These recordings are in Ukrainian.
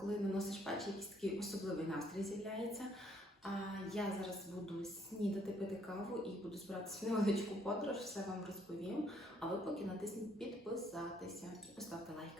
Коли наносиш патчі, якийсь такий особливий настрій з'являється. А я зараз буду снідати, пити каву і буду збиратися в невеличку подорож, все вам розповім. А ви поки натисніть підписатися і поставте лайк.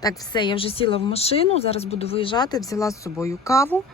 Так, все, я вже сіла в машину, зараз буду виїжджати, взяла з собою каву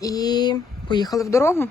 і поїхали в дорогу.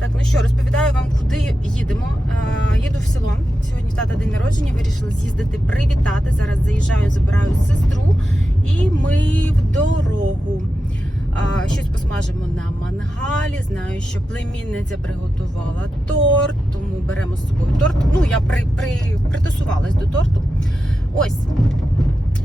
Так, ну розповідаю вам, куди їдемо. Е, їду в село. Сьогодні тата день народження. Вирішила з'їздити привітати. Зараз заїжджаю, забираю сестру, і ми в дорогу. Е, щось посмажимо на мангалі. Знаю, що племінниця приготувала торт, тому беремо з собою торт. Ну, я при, при, притасувалась до торту. Ось.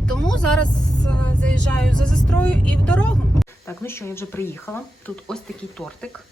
Тому зараз е, заїжджаю за сестрою і в дорогу. Так, ну що, я вже приїхала. Тут ось такий тортик.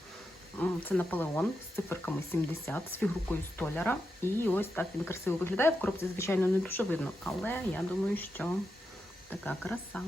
Це Наполеон з циферками 70, з фігуркою столяра. І ось так він красиво виглядає. В коробці, звичайно, не дуже видно, але я думаю, що така краса.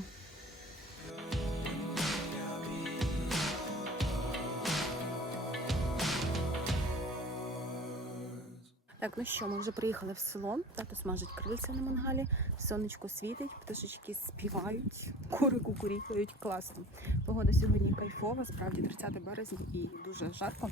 Так, ну що, ми вже приїхали в село. Тато смажить крильця на мангалі, сонечко світить, пташечки співають, кури кукурікають. Класно. Погода сьогодні кайфова, справді 30 березня і дуже жарко.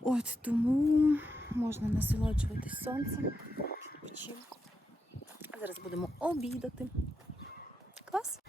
От тому можна насолоджуватись сонцем, відпочинку. Зараз будемо обідати. Клас.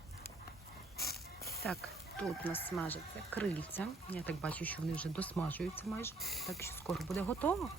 Так, тут у нас смажаться крильця. Я так бачу, що вони вже досмажуються майже. Так що скоро буде готово.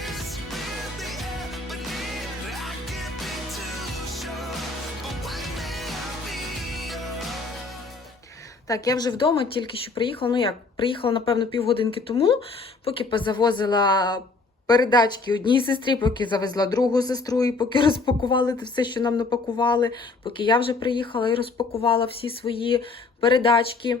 Так, я вже вдома тільки що приїхала. Ну як, приїхала, напевно, півгодинки тому, поки позавозила передачки одній сестрі, поки завезла другу сестру, і поки розпакували все, що нам напакували, поки я вже приїхала і розпакувала всі свої передачки.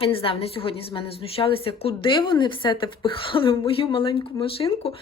Я не знаю, вони сьогодні з мене знущалися, куди вони все те впихали в мою маленьку машинку.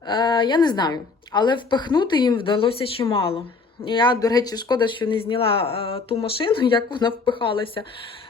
Е, я не знаю, але впихнути їм вдалося чимало. Я, до речі, шкода, що не зняла е, ту машину, як вона впихалася.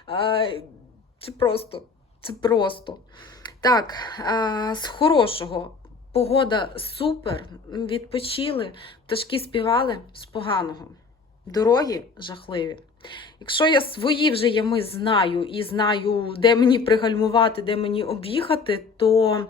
Е, це просто, це просто. Так, е, з хорошого. Погода супер, відпочили, пташки співали з поганого. Дороги жахливі. Якщо я свої вже ями знаю і знаю, де мені пригальмувати, де мені об'їхати, то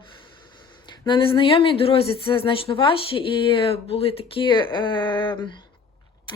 на незнайомій дорозі це значно важче. І були такі е,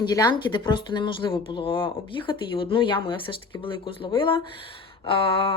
ділянки, де просто неможливо було об'їхати. І одну яму я все ж таки велику зловила, е,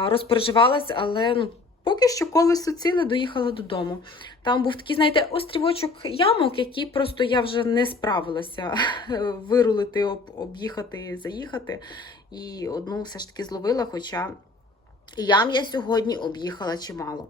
розпереживалась, але ну, поки що колесо ціле доїхала додому. Там був такий, знаєте, острівочок ямок, який просто я вже не справилася вирулити, об, об'їхати, заїхати. І одну все ж таки зловила, хоча ям я сьогодні об'їхала чимало.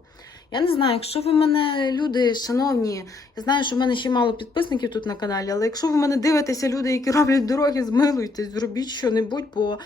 Я не знаю, якщо ви мене, люди, шановні, я знаю, що в мене ще мало підписників тут на каналі, але якщо ви мене дивитеся, люди, які роблять дороги, змилуйтесь, зробіть що-небудь, бо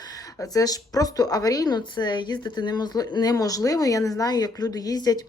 це ж просто аварійно, це їздити неможливо. Я не знаю, як люди їздять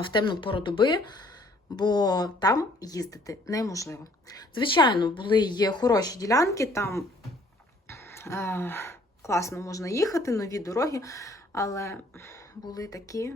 в темну пору доби, бо там їздити неможливо. Звичайно, були є хороші ділянки, там е, класно можна їхати, нові дороги, але були такі,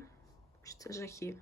що це жахи.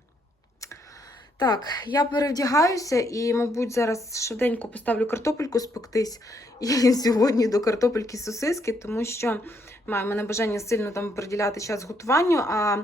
Так, я перевдягаюся і, мабуть, зараз швиденько поставлю картопельку спектись. І сьогодні до картопельки сосиски, тому що маю мене бажання сильно там приділяти час готуванню. А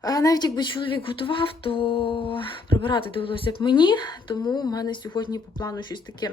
а навіть якби чоловік готував, то прибирати довелося б мені. Тому в мене сьогодні по плану щось таке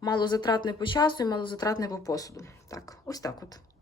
малозатратне по часу і малозатратне по посуду. Так, ось так от.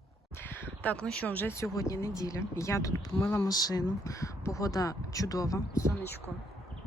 Так, ну що, вже сьогодні неділя. Я тут помила машину. Погода чудова, сонечко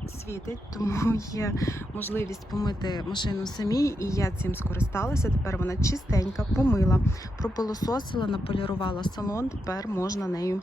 світить, тому є можливість помити машину самій, і я цим скористалася. Тепер вона чистенька, помила, пропилососила, наполірувала салон. Тепер можна нею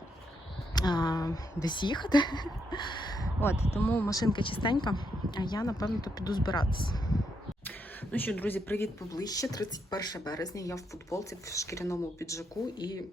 а, десь їхати. От, тому машинка чистенька, а я, напевно, то піду збиратись. Ну що, друзі, привіт поближче. 31 березня. Я в футболці в шкіряному піджаку, і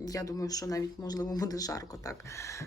я думаю, що навіть можливо буде жарко. Так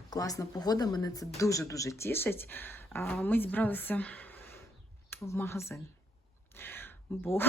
класна погода. Мене це дуже дуже тішить. Ми зібралися в магазин, бо,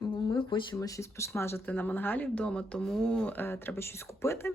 ми хочемо щось посмажити на мангалі вдома, тому е, треба щось купити.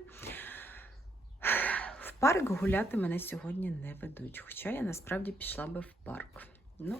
В парк гуляти мене сьогодні не ведуть. Хоча я насправді пішла би в парк. Ну,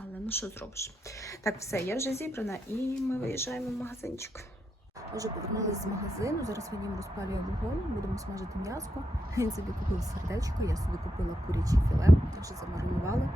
але ну що зробиш? Так, все, я вже зібрана і ми виїжджаємо в магазинчик. Вже повернулися з магазину. Зараз Вадим розпалює вогонь, будемо смажити м'яско. Він собі купив сердечко, я собі купила куряче філе, вже замаринували.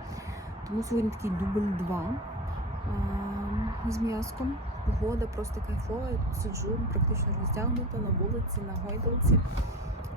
Тому сьогодні такий дубль 2 з м'яском. Погода просто кайфова. Я тут сиджу, практично роздягнута на вулиці, на гойдалці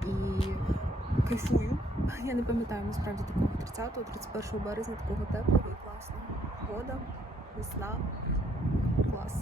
і кайфую. Я не пам'ятаю насправді такого 30-31 березня, такого теплого і класного. Погода, весна, клас.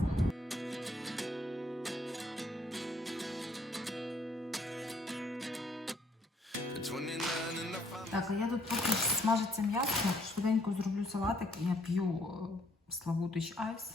At 29 and I found Так, а я тут поки смажиться м'ясо, швиденько зроблю салатик. Я п'ю е, Славутич Айс.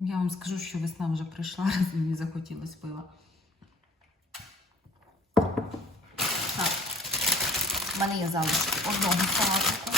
Я вам скажу, що весна вже прийшла, раз мені захотілося пива. Так, в мене є залишки одного салатику.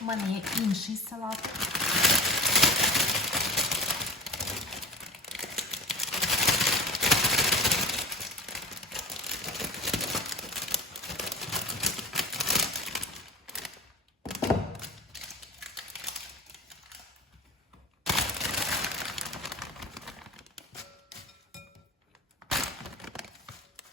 У мене є інший салат.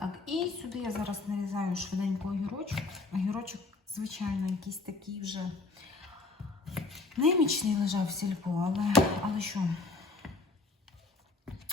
Так, і сюди я зараз нарізаю швиденько огірочок. Огірочок, звичайно, якийсь такий вже немічний лежав в сільпо, але, але що?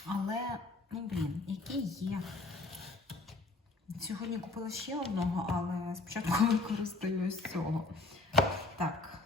Але, ну блін, який є. Сьогодні купила ще одного, але спочатку використаю ось цього. Так.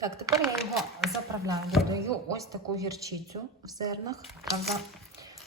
Так, тепер я його заправляю. Додаю ось таку гірчицю в зернах. Правда,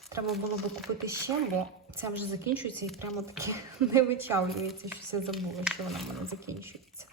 треба було би купити ще, бо це вже закінчується і прямо таки не вичавлюється, що все забула, що вона в мене закінчується.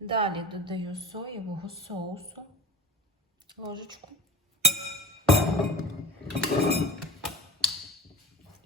Далі додаю соєвого соусу, ложечку.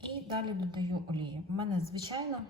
І далі додаю олію. У мене, звичайно,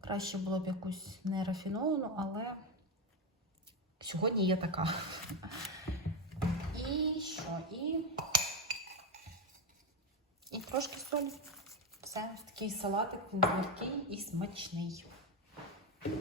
краще було б якусь нерафіновану, але сьогодні є така. І що? І, і трошки солі. Все, такий салатик, він легкий і смачний.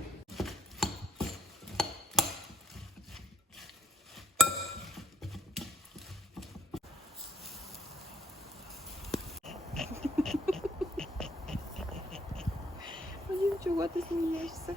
Чого ти смієшся?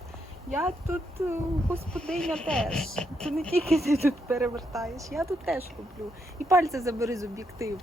Я тут е, господиня теж. Це не тільки ти тут перевертаєш, я тут теж куплю. І пальця забери з об'єктиву.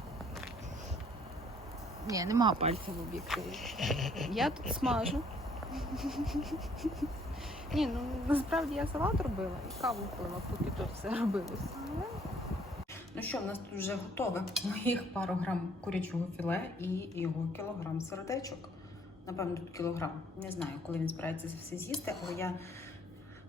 Ні, нема пальця в об'єктиві. Я тут смажу. Ні, ну насправді я салат робила і каву пила, поки тут все робилося. Ну що, в нас тут вже готове. Моїх пару грам курячого філе і його кілограм сердечок. Напевно, тут кілограм. Не знаю, коли він збирається це все з'їсти, але я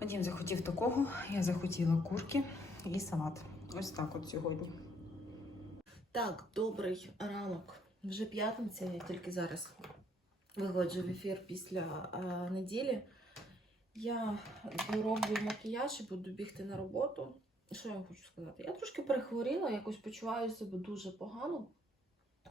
Вадим захотів такого, я захотіла курки і салат. Ось так от сьогодні. Так, добрий ранок. Вже п'ятниця, я тільки зараз виходжу в ефір після а, неділі. Я дороблю макіяж і буду бігти на роботу. Що я вам хочу сказати? Я трошки перехворіла, якось почуваю себе дуже погано.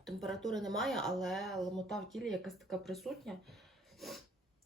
Температури немає, але ломота в тілі якась така присутня.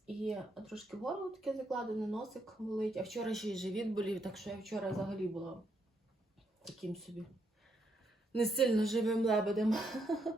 І трошки горло таке закладене, носик болить. А вчора ще й живіт болів, так що я вчора взагалі була таким собі не сильно живим лебедем.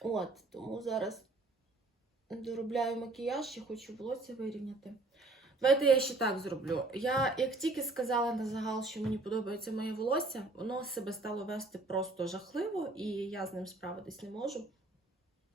От, тому зараз доробляю макіяж, ще хочу волосся вирівняти. Давайте я ще так зроблю. Я як тільки сказала на загал, що мені подобається моє волосся, воно себе стало вести просто жахливо, і я з ним справитись не можу.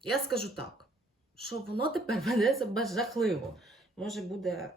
Я скажу так, що воно тепер веде себе жахливо. Може буде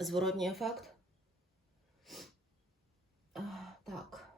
зворотній ефект. А, так.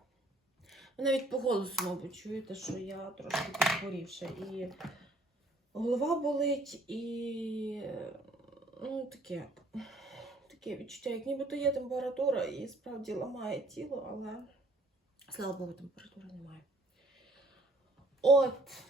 Ви навіть по голосу, мабуть, чуєте, що я трошки підхворівша. І голова болить, і ну, таке, таке відчуття, як нібито є температура, і справді ламає тіло, але слава Богу, температури немає. От.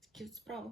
Такі от справи.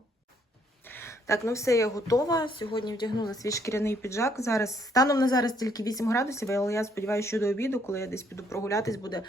Так, ну все, я готова. Сьогодні вдягнула свій шкіряний піджак. Зараз станом на зараз тільки 8 градусів, але я сподіваюся, що до обіду, коли я десь піду прогулятись, буде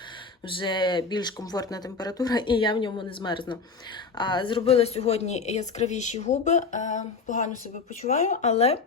вже більш комфортна температура, і я в ньому не змерзну. Зробила сьогодні яскравіші губи. А, погано себе почуваю, але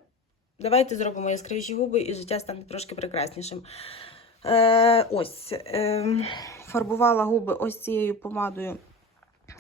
давайте зробимо яскравіші губи, і життя стане трошки прекраснішим. Е, ось е, фарбувала губи ось цією помадою.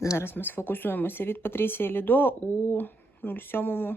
Зараз ми сфокусуємося від Патрісія Лідо у 07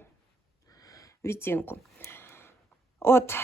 відтінку. От,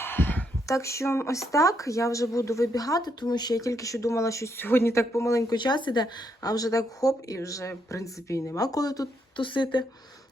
так що ось так. Я вже буду вибігати, тому що я тільки що думала, що сьогодні так помаленьку час іде, а вже так хоп, і вже, в принципі, нема коли тут тусити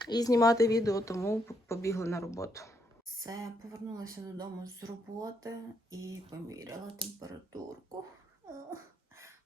і знімати відео, тому побігли на роботу. Все, повернулася додому з роботи і поміряла температурку.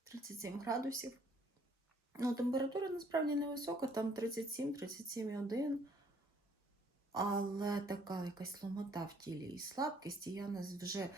37 градусів. Ну, температура насправді невисока, там 37, 37,1. Але така якась ломота в тілі і слабкість, і я нас вже е,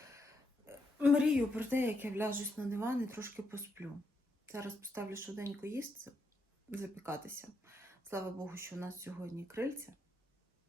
мрію про те, як я вляжусь на диван і трошки посплю. Зараз поставлю швиденько їсти, запікатися. Слава Богу, що у нас сьогодні крильця.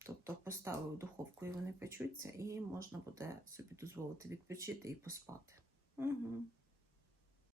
Тобто поставив духовку і вони печуться, і можна буде собі дозволити відпочити і поспати. Угу.